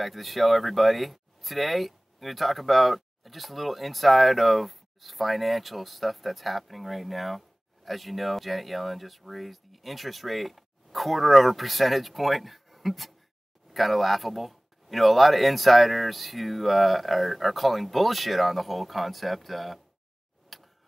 back to the show, everybody. Today, I'm going to talk about just a little inside of financial stuff that's happening right now. As you know, Janet Yellen just raised the interest rate quarter of a percentage point. kind of laughable. You know, a lot of insiders who uh, are, are calling bullshit on the whole concept uh,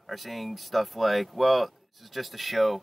are saying stuff like, well, this is just a show.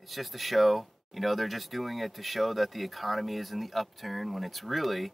It's just a show. You know, they're just doing it to show that the economy is in the upturn when it's really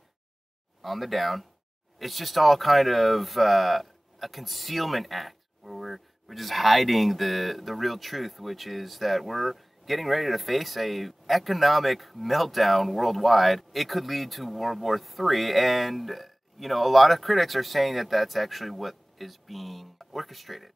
on the down. It's just all kind of uh, a concealment act where we're we're just hiding the the real truth, which is that we're getting ready to face a economic meltdown worldwide. It could lead to World War III, and you know a lot of critics are saying that that's actually what is being orchestrated,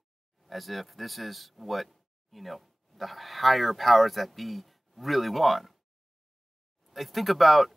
as if this is what you know the higher powers that be really want. I think about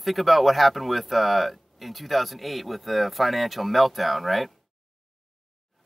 think about what happened with uh, in 2008 with the financial meltdown, right?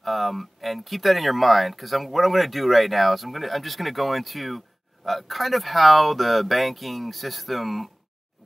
Um, and keep that in your mind because what I'm going to do right now is I'm going to I'm just going to go into uh, kind of how the banking system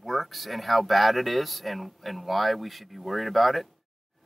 works and how bad it is and and why we should be worried about it.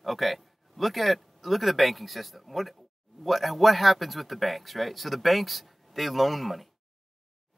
Okay, look at look at the banking system. What what what happens with the banks, right? So the banks they loan money.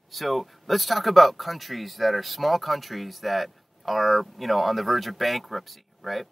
So let's talk about countries that are small countries that are, you know, on the verge of bankruptcy, right?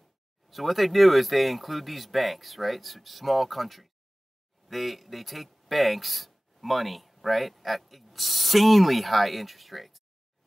So what they do is they include these banks, right? So small countries. They they take banks money, right, at insanely high interest rates.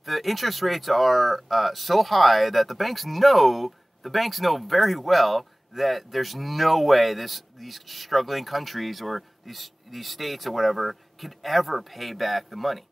The interest rates are uh, so high that the banks know the banks know very well that there's no way this these struggling countries or these these states or whatever could ever pay back the money.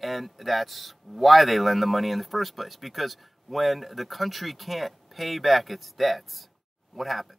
And that's why they lend the money in the first place. Because when the country can't pay back its debts, what happens?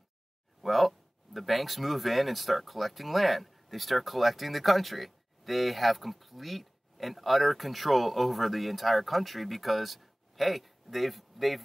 Well, the banks move in and start collecting land. They start collecting the country. They have complete and utter control over the entire country because, hey, they've they've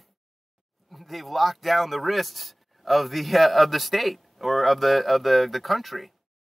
they've locked down the risks of the uh, of the state or of the of the the country.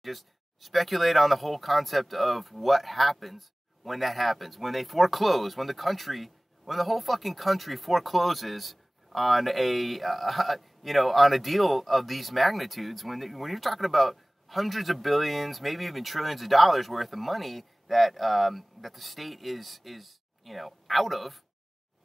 Just speculate on the whole concept of what happens when that happens. When they foreclose, when the country, when the whole fucking country forecloses on a, uh, you know, on a deal of these magnitudes, when, when you're talking about hundreds of billions, maybe even trillions of dollars worth of money that, um, that the state is, is, you know, out of,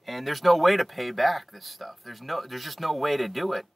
and there's no way to pay back this stuff. There's no, there's just no way to do it.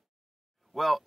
Well,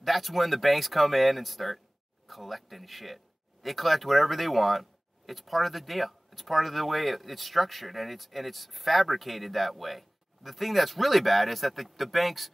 that's when the banks come in and start collecting shit. They collect whatever they want. It's part of the deal. It's part of the way it's structured and it's and it's fabricated that way. The thing that's really bad is that the, the banks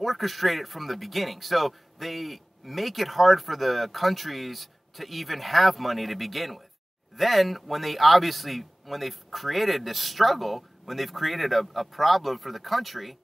orchestrate it from the beginning. So they make it hard for the countries to even have money to begin with. Then when they obviously when they've created this struggle, when they've created a, a problem for the country,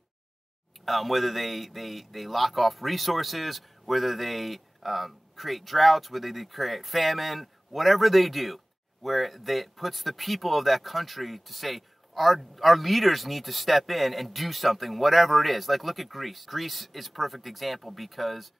um, whether they, they, they lock off resources, whether they um, create droughts, whether they create famine, whatever they do, where it puts the people of that country to say, our, our leaders need to step in and do something, whatever it is. Like, look at Greece. Greece is a perfect example because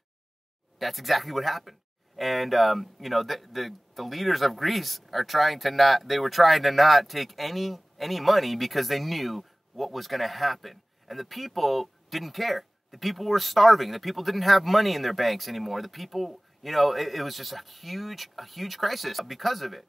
that's exactly what happened. And, um, you know, the, the, the leaders of Greece are trying to not, they were trying to not take any, any money because they knew what was going to happen. And the people didn't care. The people were starving. The people didn't have money in their banks anymore. The people, you know, it, it was just a huge, a huge crisis because of it.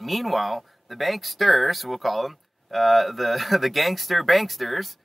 Meanwhile, the banksters, we'll call them, uh, the the gangster banksters,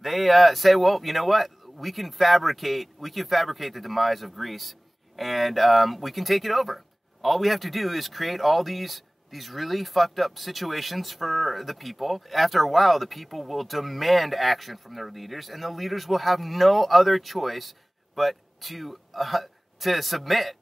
they uh, say, well, you know what? We can fabricate we can fabricate the demise of Greece, and um, we can take it over. All we have to do is create all these these really fucked up situations for the people. After a while, the people will demand action from their leaders, and the leaders will have no other choice but to uh, to submit.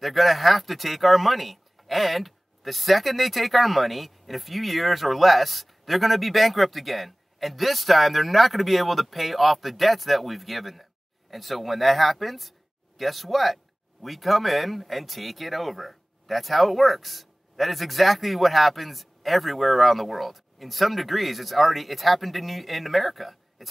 They're gonna have to take our money, and the second they take our money, in a few years or less, they're going to be bankrupt again. And this time, they're not going to be able to pay off the debts that we've given them. And so when that happens, guess what? We come in and take it over. That's how it works. That is exactly what happens everywhere around the world. In some degrees, it's already it's happened in in America. It's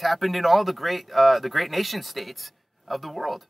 happened in all the great uh, the great nation states of the world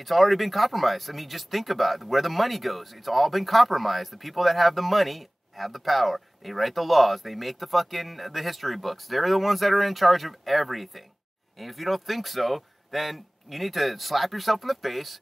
it's already been compromised. I mean, just think about where the money goes. It's all been compromised. The people that have the money have the power. They write the laws. They make the fucking the history books. They're the ones that are in charge of everything. And if you don't think so, then you need to slap yourself in the face,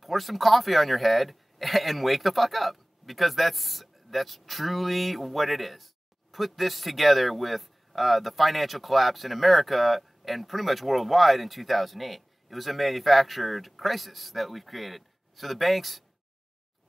pour some coffee on your head, and wake the fuck up. Because that's that's truly what it is. Put this together with uh, the financial collapse in America and pretty much worldwide in 2008. It was a manufactured crisis that we created. So the banks,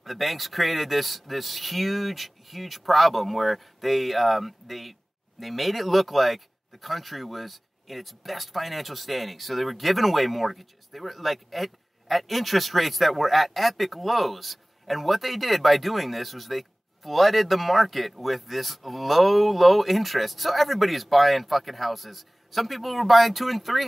the banks created this this huge huge problem where they um, they they made it look like the country was in its best financial standing. So they were giving away mortgages. They were like at, at interest rates that were at epic lows. And what they did by doing this was they flooded the market with this low, low interest. So everybody is buying fucking houses. Some people were buying two and three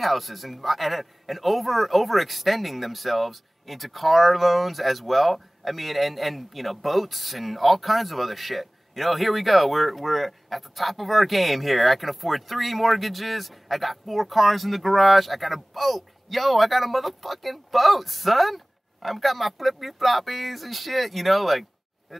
houses and and and over overextending themselves into car loans as well. I mean, and and you know boats and all kinds of other shit. You know, here we go. We're we're at the top of our game here. I can afford three mortgages. I got four cars in the garage. I got a boat. Yo, I got a motherfucking boat, son. I've got my flippy floppies and shit. You know, like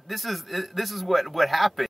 this is this is what what happened.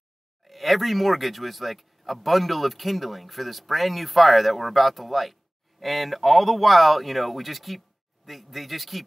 Every mortgage was like a bundle of kindling for this brand new fire that we're about to light. And all the while, you know, we just keep they, they just keep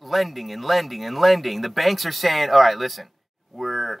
lending and lending and lending. The banks are saying, "All right, listen, we're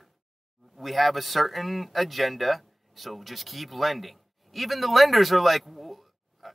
we have a certain agenda, so just keep lending." Even the lenders are like, uh,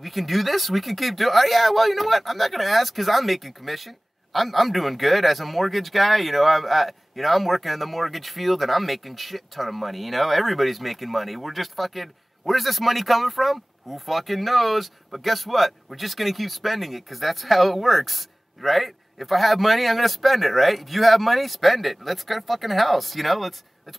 "We can do this. We can keep doing." Oh yeah, well, you know what? I'm not going to ask cuz I'm making commission. I'm I'm doing good as a mortgage guy. You know, I'm I, you know I'm working in the mortgage field and I'm making shit ton of money. You know, everybody's making money. We're just fucking. Where's this money coming from? Who fucking knows? But guess what? We're just gonna keep spending it because that's how it works, right? If I have money, I'm gonna spend it, right? If you have money, spend it. Let's get a fucking house. You know, let's let's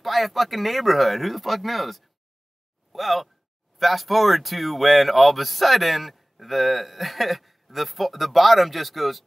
buy a fucking neighborhood. Who the fuck knows? Well, fast forward to when all of a sudden the the the bottom just goes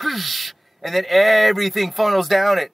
and then everything funnels down it.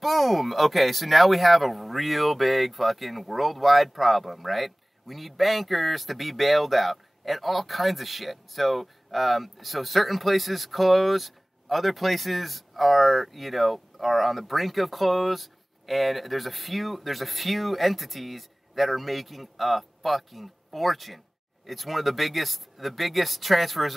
Boom! Okay, so now we have a real big fucking worldwide problem, right? We need bankers to be bailed out and all kinds of shit. So, um, so certain places close, other places are, you know, are on the brink of close, and there's a few, there's a few entities that are making a fucking fortune. It's one of the biggest, the biggest transfers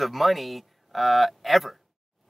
of money uh, ever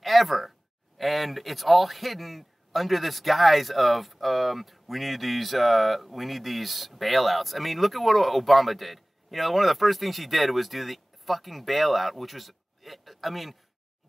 ever. And it's all hidden under this guise of um, we need these uh, we need these bailouts. I mean, look at what Obama did. You know, one of the first things he did was do the fucking bailout, which was, I mean,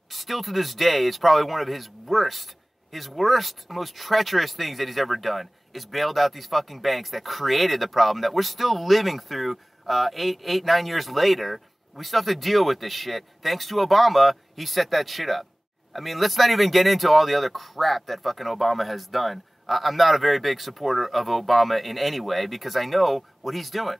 still to this day, it's probably one of his worst, his worst, most treacherous things that he's ever done is bailed out these fucking banks that created the problem that we're still living through uh, eight, eight, nine years later. We still have to deal with this shit. Thanks to Obama, he set that shit up. I mean, let's not even get into all the other crap that fucking Obama has done. I'm not a very big supporter of Obama in any way because I know what he's doing.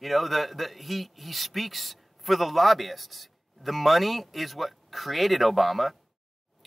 You know, the, the he he speaks for the lobbyists. The money is what created Obama,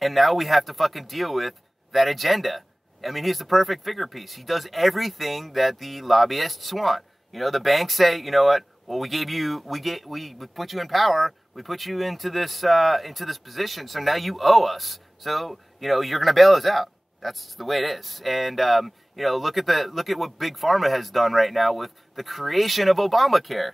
and now we have to fucking deal with that agenda. I mean, he's the perfect figure piece. He does everything that the lobbyists want. You know, the banks say, you know what? Well, we gave you, we get, we, we put you in power we put you into this uh, into this position, so now you owe us. So you know you're gonna bail us out. That's the way it is. And um, you know, look at the look at what Big Pharma has done right now with the creation of Obamacare.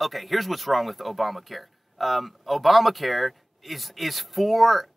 Okay, here's what's wrong with Obamacare. Um, Obamacare is is for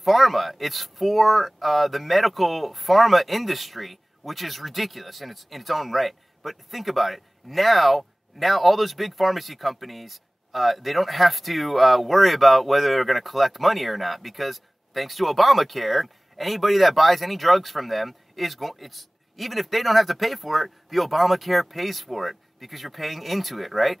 pharma. It's for uh, the medical pharma industry, which is ridiculous in its in its own right. But think about it. Now, now all those big pharmacy companies uh, they don't have to uh, worry about whether they're going to collect money or not because thanks to Obamacare, anybody that buys any drugs from them is going. It's even if they don't have to pay for it, the Obamacare pays for it because you're paying into it, right?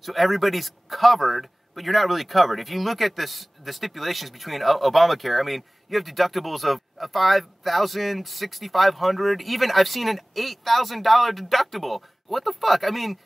So everybody's covered, but you're not really covered. If you look at this, the stipulations between Obamacare, I mean, you have deductibles of a five thousand, sixty-five hundred, even I've seen an eight thousand dollar deductible. What the fuck? I mean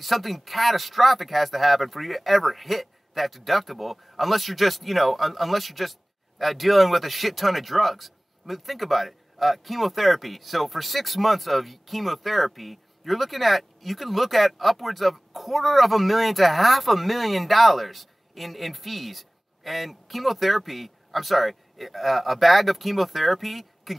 something catastrophic has to happen for you to ever hit that deductible, unless you're just, you know, un- unless you're just uh, dealing with a shit ton of drugs. I mean, think about it. Uh, chemotherapy. So for six months of chemotherapy, you're looking at you can look at upwards of quarter of a million to half a million dollars in in fees. And chemotherapy, I'm sorry, uh, a bag of chemotherapy can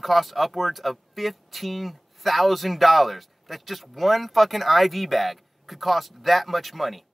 cost upwards of fifteen thousand dollars. That's just one fucking IV bag could cost that much money.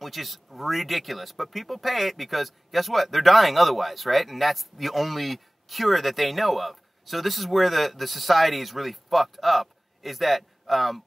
which is ridiculous. But people pay it because guess what? They're dying otherwise, right? And that's the only cure that they know of. So this is where the, the society is really fucked up, is that um,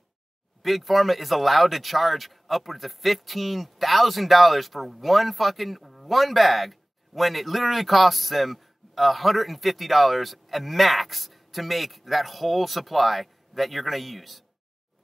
Big Pharma is allowed to charge upwards of $15,000 for one fucking, one bag, when it literally costs them $150 a max to make that whole supply that you're going to use.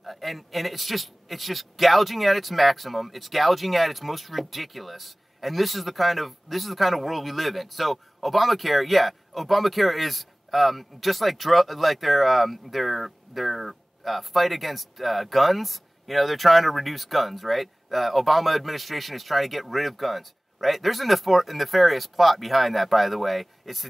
Uh, and and it's just it's just gouging at its maximum. It's gouging at its most ridiculous. And this is the kind of this is the kind of world we live in. So Obamacare, yeah, Obamacare is um, just like like their um, their their uh, fight against uh, guns. You know, they're trying to reduce guns, right? Uh, Obama administration is trying to get rid of guns, right? There's a nefarious plot behind that, by the way. It's to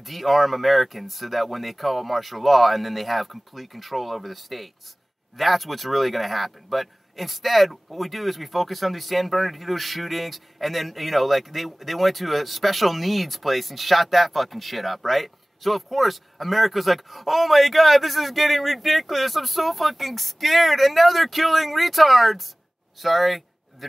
de-arm Americans so that when they call martial law and then they have complete control over the states. That's what's really going to happen. But instead, what we do is we focus on these San Bernardino shootings, and then you know, like they they went to a special needs place and shot that fucking shit up, right? So of course, America's like, oh my god, this is getting ridiculous. I'm so fucking scared. And now they're killing retards. Sorry, they're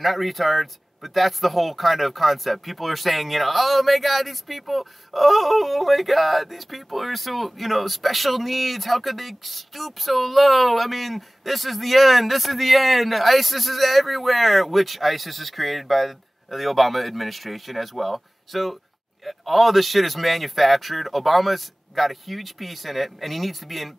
not retards. But that's the whole kind of concept. People are saying, you know, oh my God, these people, oh, my God, these people are so, you know, special needs. How could they stoop so low? I mean, this is the end. This is the end. ISIS is everywhere, which ISIS is created by the Obama administration as well. So uh, all this shit is manufactured. Obama's got a huge piece in it, and he needs to be in,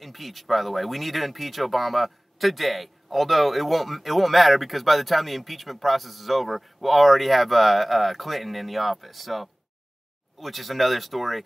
impeached. By the way, we need to impeach Obama today. Although it won't it won't matter because by the time the impeachment process is over, we'll already have uh, uh, Clinton in the office. So, which is another story.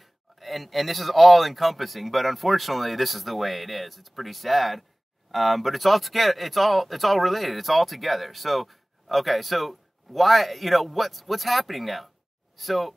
And and this is all encompassing, but unfortunately, this is the way it is. It's pretty sad, um, but it's all together. It's all it's all related. It's all together. So, okay, so why you know what's what's happening now? So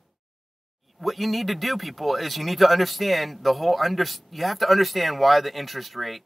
what you need to do people is you need to understand the whole under you have to understand why the interest rate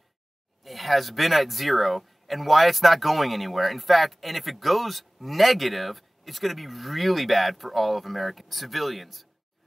has been at zero and why it's not going anywhere. In fact, and if it goes negative, it's going to be really bad for all of American civilians.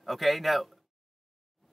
Okay? Now,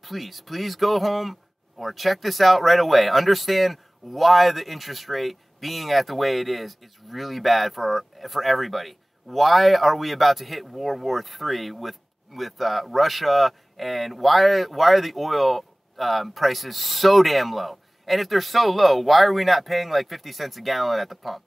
please, please go home or check this out right away. Understand why the interest rate being at the way it is is really bad for for everybody. Why are we about to hit World War III with with uh, Russia, and why why are the oil um, prices so damn low? And if they're so low, why are we not paying like 50 cents a gallon at the pump?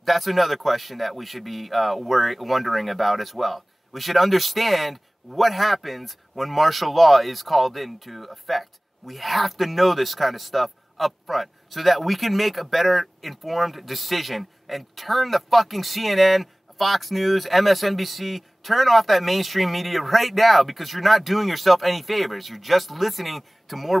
That's another question that we should be uh, worry, wondering about as well. We should understand what happens when martial law is called into effect. We have to know this kind of stuff up front so that we can make a better informed decision and turn the fucking CNN, Fox News, MSNBC, turn off that mainstream media right now because you're not doing yourself any favors. You're just listening to more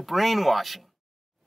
brainwashing.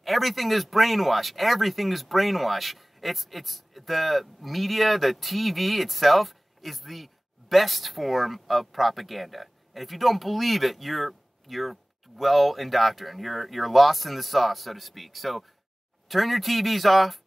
Everything is brainwash. Everything is brainwash. It's it's the media, the TV itself is the best form of propaganda. And if you don't believe it, you're you're well indoctrinated. You're you're lost in the sauce, so to speak. So turn your TVs off,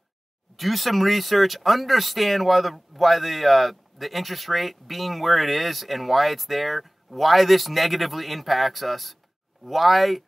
do some research, understand why the why the uh, the interest rate being where it is and why it's there, why this negatively impacts us, why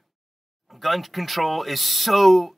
gun control is so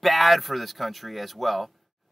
bad for this country as well.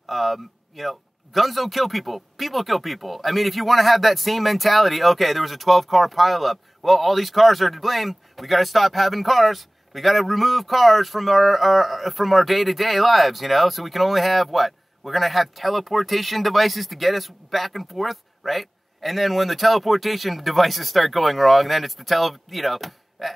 Um, you know, guns don't kill people. People kill people. I mean, if you want to have that same mentality, okay, there was a 12 car pileup. Well, all these cars are to blame. We got to stop having cars. We got to remove cars from our, our from our day to day lives. You know, so we can only have what we're gonna have teleportation devices to get us back and forth, right? And then when the teleportation devices start going wrong, then it's the tele. You know, uh,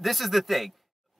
this is the thing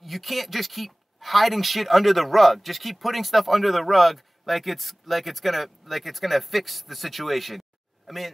you can't just keep hiding shit under the rug. Just keep putting stuff under the rug like it's like it's gonna like it's gonna fix the situation. I mean,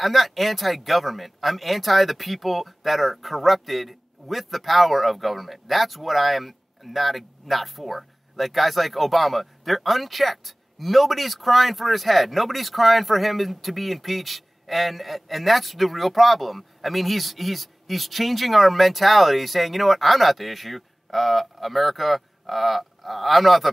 I'm not anti-government. I'm anti the people that are corrupted with the power of government. That's what I am not not for. Like guys like Obama, they're unchecked. Nobody's crying for his head. Nobody's crying for him to be impeached, and and that's the real problem. I mean, he's he's he's changing our mentality, saying, you know what, I'm not the issue uh, America, uh, I'm not the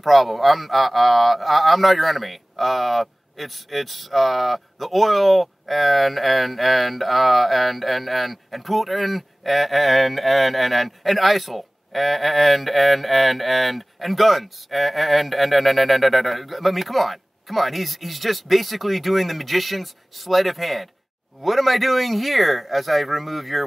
problem. I'm uh, uh I'm not your enemy. Uh, it's it's uh, the oil and and and and and and and Putin and and and and and ISIL and and and and and guns and and and and and, and, and, I mean, come on, come on. He's he's just basically doing the magician's sleight of hand. What am I doing here as I remove your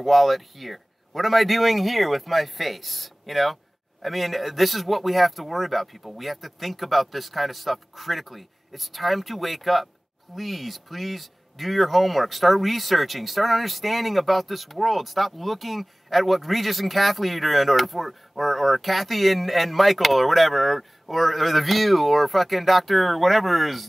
wallet here? What am I doing here with my face? You know? I mean, this is what we have to worry about, people. We have to think about this kind of stuff critically. It's time to wake up. Please, please do your homework. Start researching. Start understanding about this world. Stop looking at what Regis and Kathy are doing, or or or, or Kathy and, and Michael, or whatever, or, or, or The View, or fucking Doctor whatever's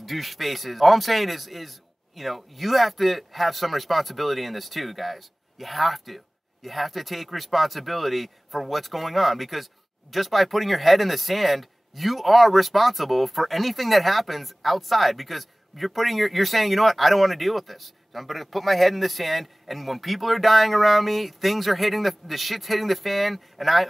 douche faces. All I'm saying is is you know you have to have some responsibility in this too, guys. You have to. You have to take responsibility for what's going on because just by putting your head in the sand, you are responsible for anything that happens outside because you're putting your you're saying, you know what, I don't want to deal with this. So I'm gonna put my head in the sand and when people are dying around me, things are hitting the the shit's hitting the fan and I,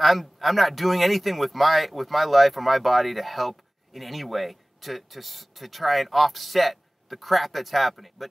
I'm I'm not doing anything with my with my life or my body to help in any way to to to try and offset the crap that's happening. But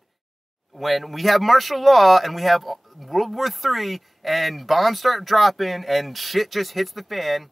when we have martial law and we have World War III and bombs start dropping and shit just hits the fan,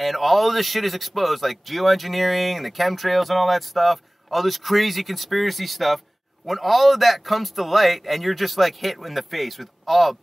and all of this shit is exposed, like geoengineering and the chemtrails and all that stuff, all this crazy conspiracy stuff. When all of that comes to light and you're just like hit in the face with all,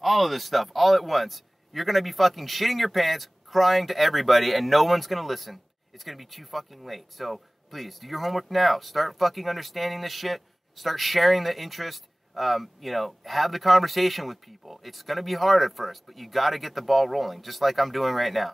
all of this stuff all at once, you're gonna be fucking shitting your pants, crying to everybody, and no one's gonna listen. It's gonna be too fucking late. So please do your homework now. Start fucking understanding this shit. Start sharing the interest. Um, you know, have the conversation with people. It's gonna be hard at first, but you gotta get the ball rolling, just like I'm doing right now.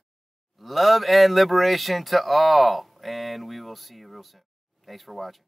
Love and liberation to all. And we will see you real soon. Thanks for watching.